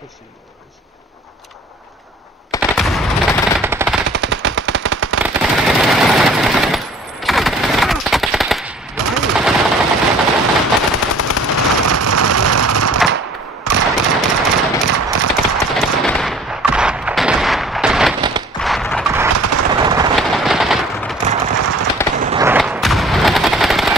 pussy.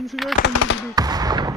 인수할 건 얘기를.